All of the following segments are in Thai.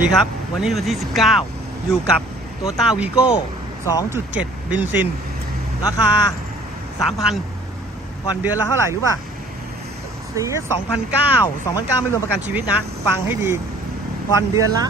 ดีครับ วันนี้วันที่ 19 อยู่กับโตต้าวีโก้2.7 บินซิน ราคา 3,000ผ่อนเดือนละเท่าไหร่รู้ป่ะสี2,900 2,900ไม่รวมประกันชีวิตนะ ฟังให้ดีผ่อนเดือนละ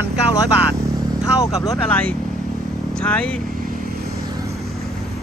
2,900 บาท เท่ากับรถอะไร ใช้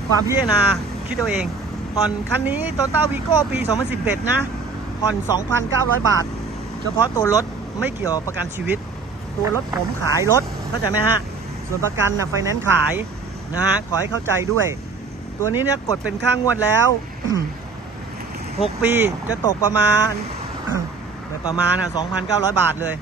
ความพิจารณาคิดเอาเอง ผ่อนคันนี้โตต้าวีโก้ปี 2011 นะ ผ่อน 2,900 บาท เฉพาะตัวรถไม่เกี่ยวประกันชีวิต ตัวรถผมขายรถเข้าใจไหมฮะ ส่วนประกันนะไฟแนนซ์ขายนะฮะขอให้เข้าใจด้วย ตัวนี้เนี่ยกดเป็นค่างวดแล้ว 6 ปีจะตกประมาณไม่ประมาณอะ2,900 บาทเลย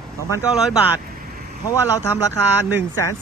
2,900 บาท เพราะว่าเราทำราคา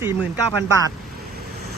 149,000 บาท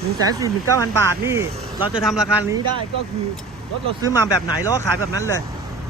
149,000 บาทนี่เราจะทำราคานี้ได้ก็คือรถเราซื้อมาแบบไหนเราก็ขายแบบนั้นเลย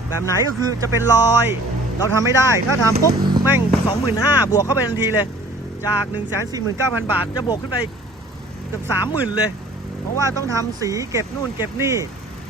แบบไหนก็คือจะเป็นรอย เราทำไม่ได้ ถ้าทำปุ๊บแม่ง 25,000 บวกเข้าไปทันทีเลย จาก 149,000 บาท จะบวกขึ้นไปเกือบ30,000 เลย เพราะว่าต้องทำสีเก็บนู่นเก็บนี่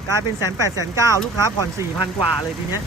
กลายเป็นแสนแปดแสนเก้าลูกค้าผ่อน 4,000 กว่าเลยทีเนี้ย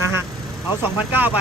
นะฮะ เอา 2,900 ไป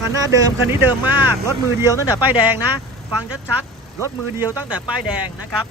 คันหน้าเดิม คันนี้เดิมมาก รถมือเดียวตั้งแต่ป้ายแดงนะ ฟังชัดๆ รถมือเดียวตั้งแต่ป้ายแดงนะครับ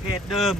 เพจเดิม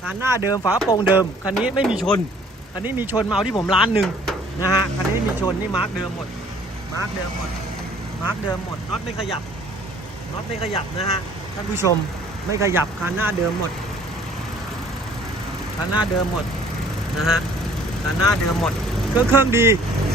คันหน้าเดิม ฝากระโปรงเดิม คันนี้ไม่มีชน คันนี้มีชนมาเอาที่ผมล้านหนึ่งนะฮะ คันนี้มีชนนี่มาร์กเดิมหมด มาร์กเดิมหมด มาร์กเดิมหมด น็อตไม่ขยับ น็อตไม่ขยับนะฮะ ท่านผู้ชม ไม่ขยับคันหน้าเดิมหมด คันหน้าเดิมหมดนะฮะ คันหน้าเดิมหมด เครื่องเครื่องดี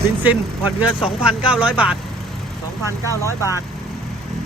บินซินผ่อนเดือน2,900 บาท 2,900 บาท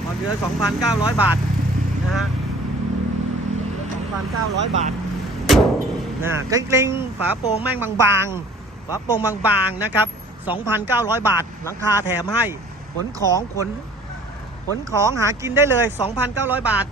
ผ่อนเดือน2,900 บาทนะฮะ2,900 บาทนะเกร็งๆฝาโปร่งแม่งบางๆ ฝาโปร่งบางๆ นะครับ 2,900 บาท หลังคาแถมให้ ขนของขนขนของหากินได้เลย 2,900 บาท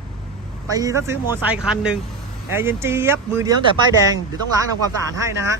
ไปถ้าซื้อโมอไซค์คันหนึ่งแอร์เย็นจี๊ยบมือเดียวตั้งแต่ป้ายแดง เดี๋ยวต้องล้างทำความสะอาดให้นะฮะ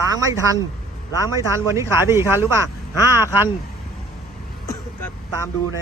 ล้างไม่ทัน ล้างไม่ทันวันนี้ขายไปกี่คันรู้ป่ะห้าคัน ก็ตามดูใน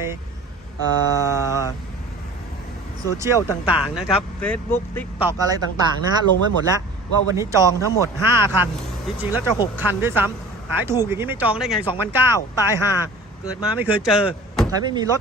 โซเชียลต่างๆนะครับ Facebook TikTok อะไรต่างๆนะฮะ ลงไว้หมดแล้ว ว่าวันนี้จองทั้งหมด 5 คัน จริงๆ แล้วจะ 6 คันด้วยซ้ำายถูกอย่างนี้ไม่จองได้ไง 2,009 ตายห่าเกิดมาไม่เคยเจอ ใครไม่มีรถ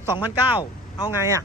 2,009 เอาไงอะ่ะ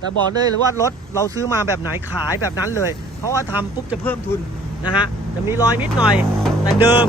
แต่บอกเลยเลยว่ารถเราซื้อมาแบบไหนขายแบบนั้นเลย เพราะว่าทำปุ๊บจะเพิ่มทุนนะฮะ จะมีรอยนิดหน่อย แต่เดิม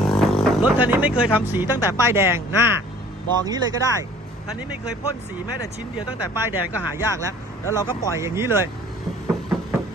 รถคันนี้ไม่เคยทำสีตั้งแต่ป้ายแดงนะบอกงี้เลยก็ได้ คันนี้ไม่เคยพ่นสีแม้แต่ชิ้นเดียวตั้งแต่ป้ายแดงก็หายากแล้ว แล้วเราก็ปล่อยอย่างนี้เลย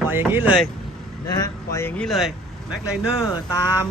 ปล่อยอย่างนี้เลยนะฮะ ปล่อยอย่างนี้เลยแม็กไลเนอร์ตาม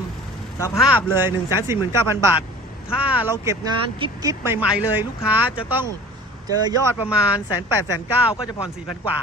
สภาพเลย 1 4 9 0 0 0 บาท ถ้าเราเก็บงานกิ๊บกิ๊บใหม่ๆเลย ลูกค้าจะต้องเจอยอดประมาณแสนแปดแสนเก้าก็จะผ่อน4 0 0 0กว่า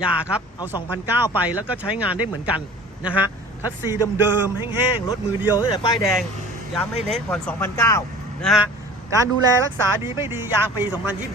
อย่าครับ เอา2,009ไปแล้วก็ใช้งานได้เหมือนกันนะฮะคัสซีเดิมๆ แห้งๆ รถมือเดียวตั้งแต่ป้ายแดง ย้ำให้เละผ่อน2,009นะฮะ การดูแลรักษาดีไม่ดียางปี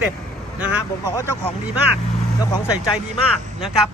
2021 นะฮะ ผมบอกว่าเจ้าของดีมาก เจ้าของใส่ใจดีมากนะครับ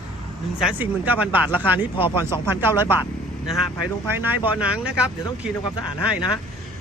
149,000 บาท ราคานี้พอผ่อน 2,900 บาท นะฮะภายลงภายในเบาะหนังนะครับ เดี๋ยวต้องคลีนทำความสะอาดให้นะฮะ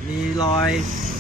มีรอย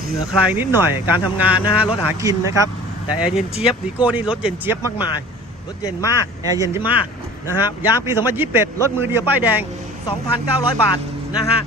เหงื่อใครนิดหน่อย การทำงานนะฮะ รถหากินนะครับ แต่แอร์เย็นเจี๊ยบวีโก้นี่รถเย็นเจี๊ยบมากมาย รถเย็นมาก แอร์เย็นมากนะฮะ ยางปี 2021 รถมือเดียวป้ายแดง 2,900 บาทนะฮะ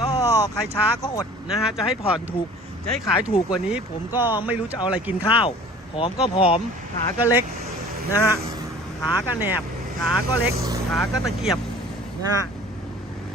ก็ใครช้าก็อดนะฮะ จะให้ผ่อนถูก จะให้ขายถูกกว่านี้ ผมก็ไม่รู้จะเอาอะไรกินข้าว ผอมก็ผอม ขาก็เล็กนะฮะ ขาก็แหนบ ขาก็เล็ก ขาก็ตะเกียบนะฮะ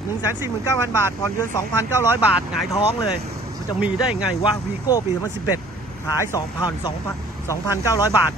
หนึ่งแสนสี่หมื่นเก้าพันบาท ผ่อนเดือนสองพันเก้าร้อยบาท หงายท้องเลย มันจะมีได้ไงวะวีโก้ปีสองพันสิบเอ็ดขายสองพันสองพันสองพันเก้าร้อยบาท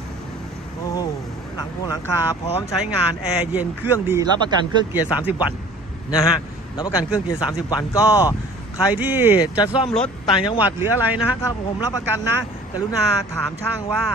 โอ้โหหลังพวงหลังคาพร้อมใช้งาน แอร์เย็นเครื่องดี รับประกันเครื่องเกียร์ 30 วันนะฮะ รับประกันเครื่องเกียร์ 30 วันก็ใครที่จะซ่อมรถต่างจังหวัดหรืออะไรนะฮะ ถ้าผมรับประกันนะ กรุณาถามช่างว่า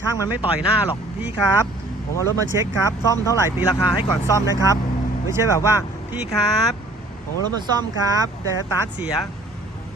ช่างมันไม่ต่อยหน้าหรอกพี่ครับ ผมเอารถมาเช็คครับ ซ่อมเท่าไหร่ตีราคาให้ก่อนซ่อมนะครับ ไม่ใช่แบบว่าพี่ครับ ผมรถมาซ่อมครับแดร์ตาร์ทเสีย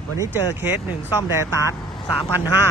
วันนี้เจอเคสหนึ่งซ่อมแดร์ตาร์ทสามพันห้า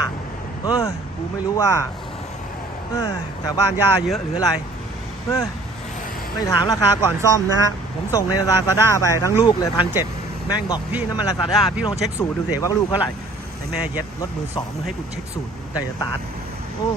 เฮ้ยกูไม่รู้ว่าเฮ้ยแถวบ้านย่าเยอะหรืออะไรเฮ้ยไม่ถามราคาก่อนซ่อมนะฮะ ผมส่งในลาซาด้าไปทั้งลูกเลยพันเจ็ดแม่งบอกพี่น้ำมันลาซาด้าพี่ลองเช็คสูตรดูสิว่าลูกเท่าไหร่ไอ้แม่เย็ดรถมือสองมึงให้กูเช็คสูตรไดร์ตาร์ทโอ้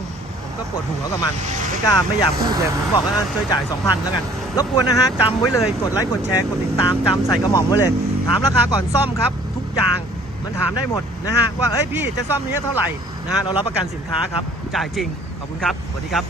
ก็ปวดหัวกับมัน ไม่กล้าไม่อยากพูดเลยผมบอกว่าช่วยจ่าย 2,000 แล้วกันรบกวนนะฮะจำไว้เลยกดไลค์กดแชร์กดติดตามจำใส่กระหม่อมไว้เลย ถามราคาก่อนซ่อมครับ ทุกอย่างมันถามได้หมดนะฮะว่าเอ้ยพี่จะซ่อมนี้เท่าไหร่นะฮะเรารับประกันสินค้าครับจ่ายจริงขอบคุณครับสวัสดีครับ